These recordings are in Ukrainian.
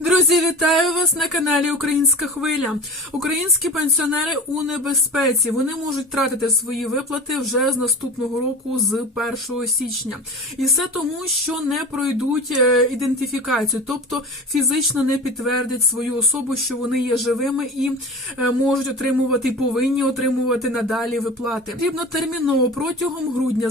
Друзі, вітаю вас на каналі Українська Хвиля. Українські пенсіонери у небезпеці. Вони можуть тратити свої виплати вже з наступного року, з 1 січня. І все тому, що не пройдуть е, ідентифікацію, тобто фізично не підтвердять свою особу, що вони є живими і е, можуть отримувати і повинні отримувати надалі виплати. Потрібно терміново протягом грудня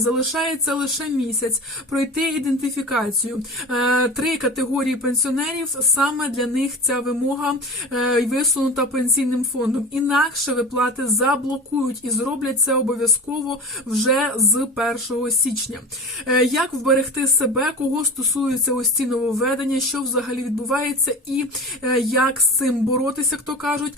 залишається лише місяць пройти ідентифікацію. Е, Три категорії пенсіонерів саме для них ця вимога е, висунута пенсійним фондом. Інакше виплати заблокують і зроблять це обов'язково вже з 1 січня. Е, Як вберегти себе, кого стосується ось ці нововведення, що взагалі відбувається, і е, як з цим боротися, як то кажуть,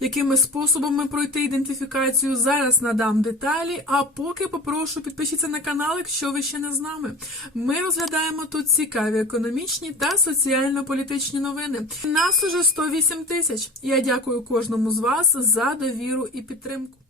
якими способами пройти ідентифікацію. Зараз надам деталі. А поки попрошу підпишіться на канал, якщо ви ще не з нами. Ми розглядаємо тут цікаві економічні та соціально-політичні новини. Нас уже 108 тисяч. Я дякую кожному з вас за довіру і підтримку.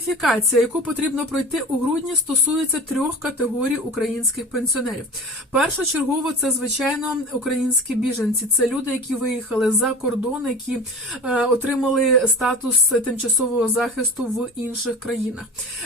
Ідентифікація, яку потрібно пройти у грудні, стосується трьох категорій українських пенсіонерів. Першочергово це звичайно українські біженці. Це люди, які виїхали за кордон, які е, отримали статус тимчасового захисту в інших країнах.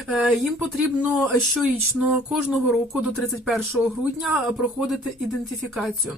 Е, їм потрібно щорічно кожного року до 31 грудня проходити ідентифікацію.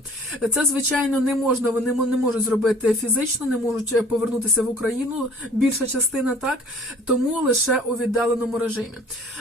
Це звичайно не можна. Вони не можуть зробити фізично, не можуть повернутися в Україну. Більша частина так тому лише у віддаленому режимі.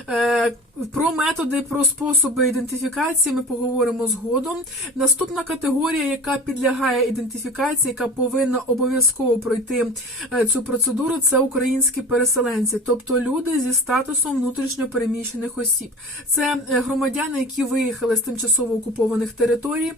Е, Про методи, про способи ідентифікації ми поговоримо згодом. Наступна категорія, яка підлягає ідентифікації, яка повинна обов'язково пройти е, цю процедуру, це українські переселенці, тобто люди зі статусом внутрішньо переміщених осіб. Це е, громадяни, які виїхали з тимчасово окупованих територій.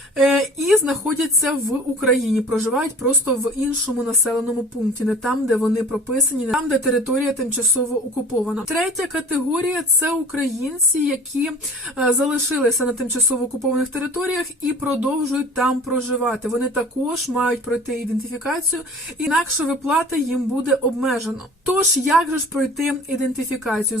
Е, І знаходяться в Україні, проживають просто в іншому населеному пункті, не там, де вони прописані, не там, де територія тимчасово окупована. Третя категорія це українці, які е, залишилися на тимчасово окупованих територіях і продовжують там проживати. Вони також мають пройти ідентифікацію, інакше виплата їм буде обмежено. Тож, як же ж пройти ідентифікацію?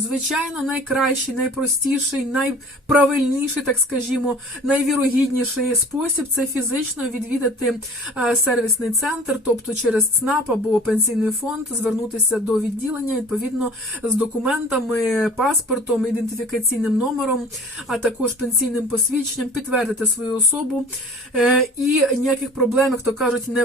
Звичайно, найкращий, найпростіший, найправильніший, так скажімо, найвірогідніший спосіб це фізично відвідати е, сервісний центр, тобто через ЦНАП або пенсійний фонд, звернутися до відділення відповідно з документами, паспортом, ідентифікаційним номером, а також пенсійним посвідченням, підтвердити свою особу е, і ніяких проблем, як то кажуть, не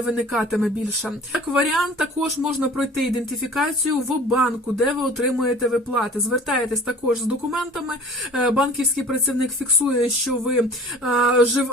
виникатиме більше. Як варіант, також можна пройти ідентифікацію в банку, де ви отримуєте виплати. Звертаєтесь також з документами. Е, Банківський працівник фіксує, що ви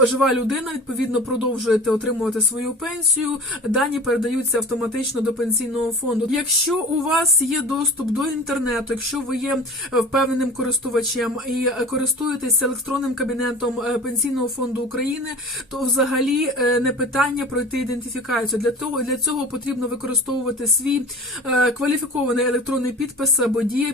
жива людина, відповідно продовжуєте отримувати свою пенсію. Дані передаються автоматично до пенсійного фонду. Якщо у вас є доступ до інтернету, якщо ви є впевненим користувачем і користуєтеся електронним кабінетом е, пенсійного фонду України, то взагалі е, не питання пройти ідентифікацію. Для того для цього потрібно використовувати свій е, кваліфікований електронний підпис або дія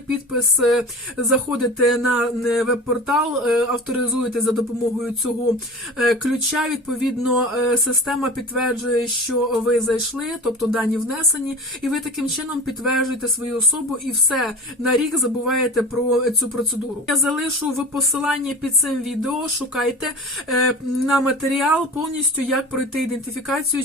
підпис, е, заходите на е, веб-портал, е, авторизуєте за допомогою цього е, ключа. Відповідно, е, система підтверджує, що ви зайшли, тобто дані внесені, і ви таким чином підтверджуєте свою особу і все на рік забуваєте про цю процедуру. Я залишу в посиланні під цим відео. Шукайте е, на матеріал повністю, як пройти ідентифікацію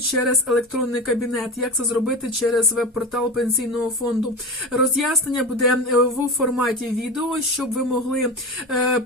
через електронний кабінет, як це зробити через веб-портал пенсійного фонду. Роз'яснення буде е, в форматі відео, щоб ви могли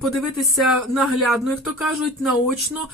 подивитися наглядно, як то кажуть, наочно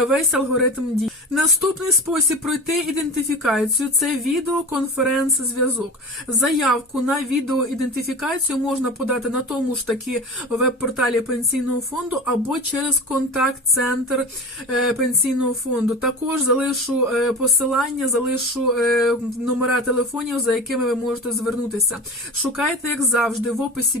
весь алгоритм дій. Наступний спосіб пройти ідентифікацію це відеоконференц-зв'язок. Заявку на відеоідентифікацію можна подати на тому ж таки веб-порталі пенсійного фонду або через контакт-центр е, пенсійного фонду. Також залишу е, посилання, залишу е, номера телефонів, за якими ви можете звернутися. Шукайте, як завжди, в описі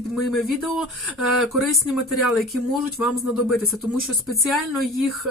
під моїми відео корисні матеріали, які можуть вам знадобитися, тому що спеціально їх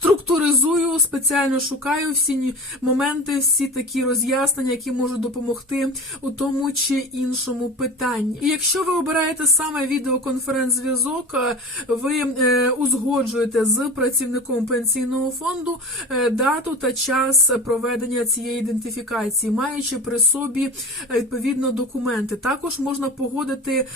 структуризую, спеціально шукаю всі моменти, всі такі роз'яснення, які можуть допомогти у тому чи іншому питанні. І якщо ви обираєте саме відеоконференц-зв'язок, е, ви е, узгоджуєте з працівником пенсійного фонду е, дату та час проведення цієї ідентифікації, маючи при собі відповідно документи. Також можна погодити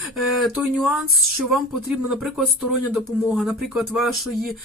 той нюанс, що вам потрібна, наприклад, стороння допомога, наприклад, вашої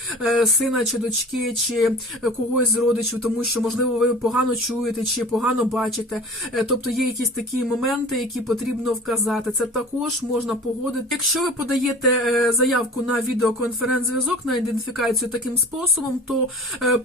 сина чи дочки, чи е, когось з родичів, тому що можливо ви погано чуєте чи погано бачите. Е, Тобто є якісь такі моменти, які потрібно вказати. Це також можна погодити. Якщо ви подаєте е, заявку на відеоконференц-зв'язок на ідентифікацію таким способом, то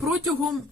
протягом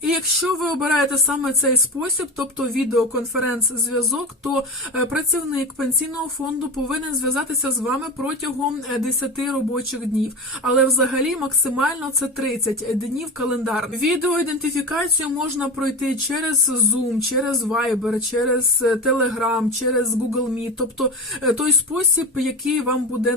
і якщо ви обираєте саме цей спосіб, тобто відеоконференц-зв'язок, то е, працівник пенсійного фонду повинен зв'язатися з вами протягом е, 10 робочих днів. Але взагалі максимально це 30 днів календар. Відеоідентифікацію можна пройти через Zoom, через Viber, через е, Telegram, через Google Meet, тобто е, той спосіб, який вам буде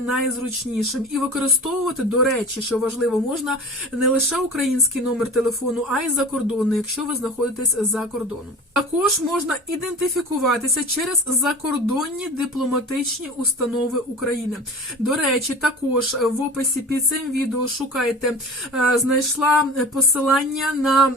найзручнішим. І використовувати, до речі, що важливо, можна не лише український номер телефону, а й закордонний, якщо ви знаходитесь за кордоном. Також можна ідентифікуватися через закордонні дипломатичні установи України. До речі, також в описі під цим відео шукайте, е, знайшла посилання на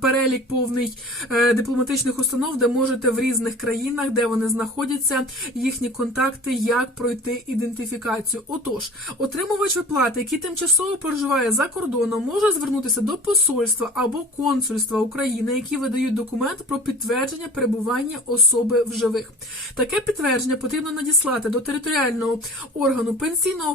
перелік повний е, дипломатичних установ, де можете в різних країнах, де вони знаходяться, їхні контакти, як пройти ідентифікацію. Отож, отримувач виплати, який тимчасово проживає за кордоном, може звернутися до посольства або консульства України, які видають документ про підтвердження перебування особи в живих. Таке підтвердження потрібно надіслати до територіального органу пенсійного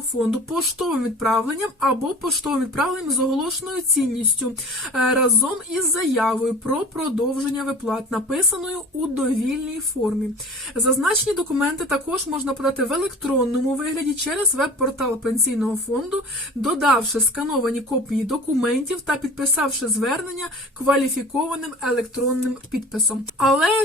фонду поштовим відправленням або поштовим відправленням з оголошеною цінністю е, разом із заявою про продовження виплат, написаною у довільній формі. Зазначені документи також можна подати в електронному вигляді через веб-портал пенсійного фонду, додавши скановані копії документів та підписавши звернення кваліфікованим електронним підписом. Але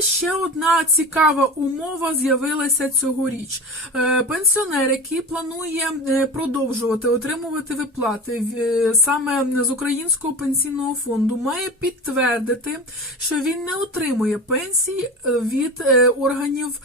ще одна цікава умова з'явилася цьогоріч. Е, Пенсіонер, який планує е, продовжувати отримувати виплати е, саме з українського пенсійного фонду, має підтвердити, що він не отримує пенсії від органів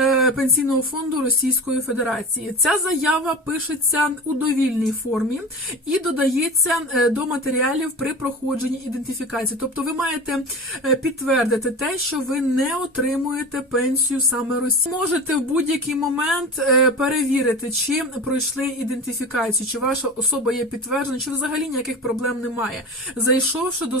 пенсійного фонду Російської Федерації. Ця заява пишеться у довільній формі і додається до матеріалів при проходженні ідентифікації. Тобто ви маєте е, підтвердити те, що ви не отримуєте пенсію саме Росії. Можете в будь-який момент е, перевірити, чи пройшли ідентифікацію, чи ваша особа є підтверджена, чи взагалі ніяких проблем немає. Зайшовши до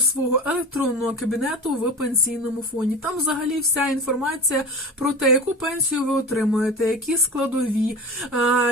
свого електронного кабінету в пенсійному фонді. Там взагалі вся інформація про те, яку пенсію ви отримуєте, які складові,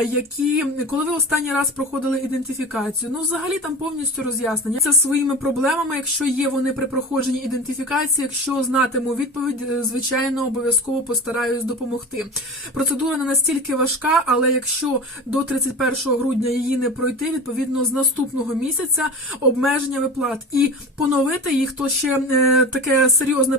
які коли ви останній раз проходили ідентифікацію. Ну, взагалі там повністю роз'яснення. Це своїми проблемами, якщо є вони при проходженні ідентифікації, якщо знатиму відповідь, е, звичайно, обов'язково постараюсь допомогти. Процедура не настільки важка, але якщо до 31 грудня її не пройти, відповідно з наступного місяця обмеження виплат і поновити їх, то ще е, таке серйозне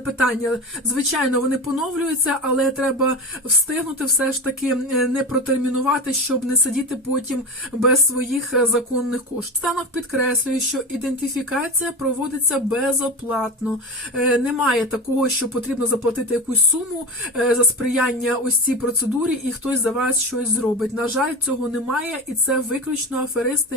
питання. Звичайно, вони поновлюються, але треба встигнути все ж таки е, не протермінувати, щоб не сидіти потім без своїх законних коштів. Станок підкреслюю, що ідентифікація проводиться безоплатно. Е, Немає такого, що потрібно заплатити якусь суму е, за сприяння ось цій процедурі, і хтось за вас щось зробить. На жаль, цього немає, і це виключно аферисти,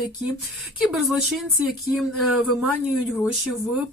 які кіберзлочинці, які е, виманюють гроші в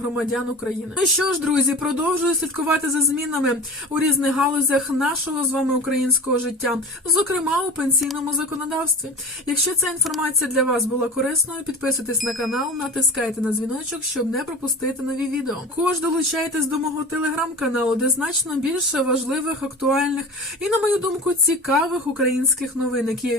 громадян України. Ну що ж, друзі, продовжую слідкувати за змінами у різних галузях нашого з вами українського життя, зокрема у пенсійному законодавстві. Якщо ця інформація для вас була корисною, підписуйтесь на канал, натискайте на дзвіночок, щоб не пропустити нові відео. Також долучайтесь до мого телеграм-каналу, де значно більше важливих, актуальних і, на мою думку, цікавих українських новин, які я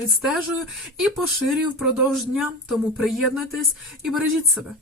відстежую і поширюю впродовж дня. Тому приєднуйтесь і бережіть себе.